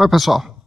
Oi, pessoal.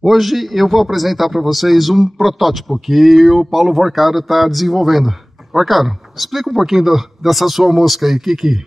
Hoje eu vou apresentar para vocês um protótipo que o Paulo Vorcaro está desenvolvendo. Vorcaro, explica um pouquinho do, dessa sua mosca aí. Que, que,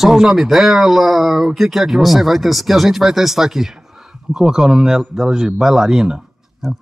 qual o nome dela? O que, que é que, você vai que a gente vai testar aqui? Vamos colocar o nome dela de bailarina. Né?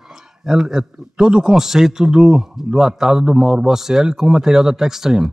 É, todo o conceito do, do atado do Mauro Bosselli com o material da Textreme.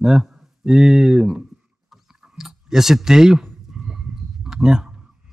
Né? E esse teio né?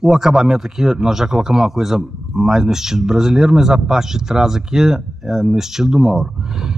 O acabamento aqui, nós já colocamos uma coisa mais no estilo brasileiro, mas a parte de trás aqui é no estilo do Mauro.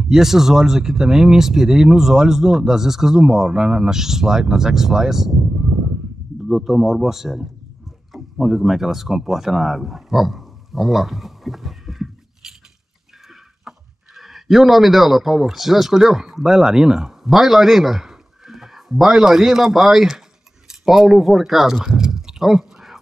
E esses olhos aqui também me inspirei nos olhos do, das iscas do Mauro, né? nas, X-Fly, nas X-Flyers do Dr. Mauro Bosselli. Vamos ver como é que ela se comporta na água. Vamos, vamos lá. E o nome dela, Paulo? Você já escolheu? Bailarina. Bailarina. Bailarina by Paulo Vorcaro. Então,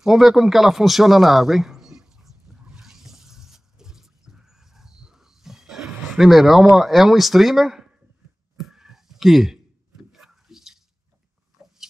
vamos ver como que ela funciona na água, hein? Primeiro, é, uma, é um streamer que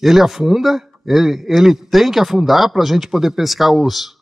ele afunda, ele, ele tem que afundar para a gente poder pescar os,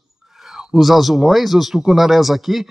os azulões, os tucunarés aqui,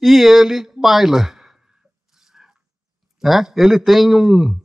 e ele baila. Né? Ele tem um,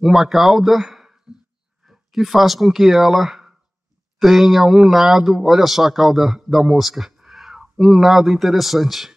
uma cauda que faz com que ela tenha um nado, olha só a cauda da mosca, um nado interessante.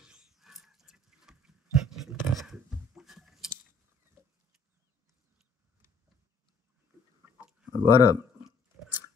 Agora,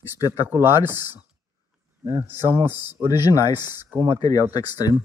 espetaculares né, são os originais com material Textreme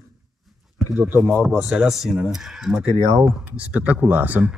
que o Dr. Mauro Borselli assina, né? O material espetacular, sabe?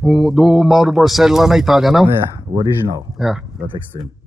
O do Mauro Borselli lá na Itália, não? É, o original é. da Textreme.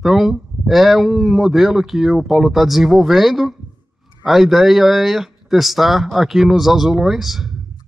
Então, é um modelo que o Paulo está desenvolvendo. A ideia é testar aqui nos azulões.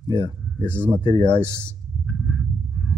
É, esses materiais.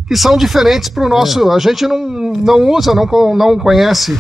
Que são diferentes para o nosso. É. A gente não, não usa, não, não conhece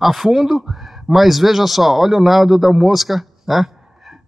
a fundo, mas veja só, olha o nado da mosca, né?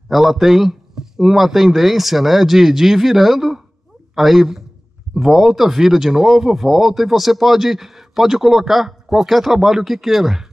Ela tem uma tendência né, de, de ir virando, aí volta, vira de novo, volta, e você pode, pode colocar qualquer trabalho que queira.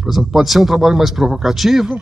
Por exemplo, pode ser um trabalho mais provocativo.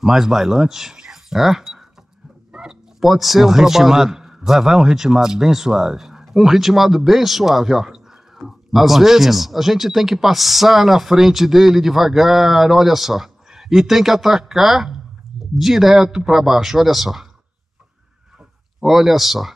Mais bailante. É. Pode ser um, um ritmado, trabalho... Vai, vai um ritmado bem suave. Um ritmado bem suave, ó. Um Às contínuo. vezes a gente tem que passar na frente dele devagar, olha só. E tem que atacar direto para baixo, olha só. Olha só.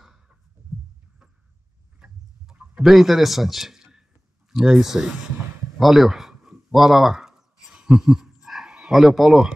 Bem interessante. É isso aí. Valeu. Bora lá. Valeu, Paulo.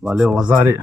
Valeu, Lazare.